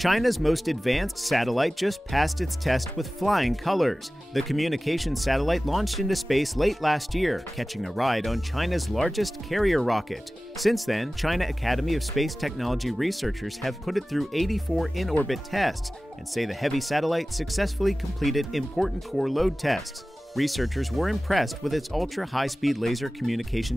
China's most advanced satellite just passed its test with flying colors. The communication satellite launched into space late last year, catching a ride on China's largest carrier rocket. Since then, China Academy of Space Technology researchers have put it through 84 in orbit tests and say the heavy satellite successfully completed important core load tests. Researchers were impressed with its ultra high speed laser communication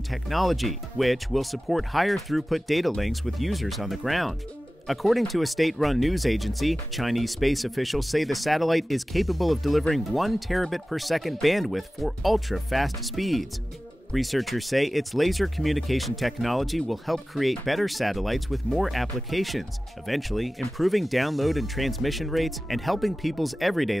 technology, which will support higher throughput data links with users on the ground. According to a state run news agency, Chinese space officials say the satellite is capable of delivering 1 terabit per second bandwidth for ultra fast speeds. Researchers say its laser communication technology will help create better satellites with more applications, eventually improving download and transmission rates and helping people's everyday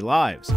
lives.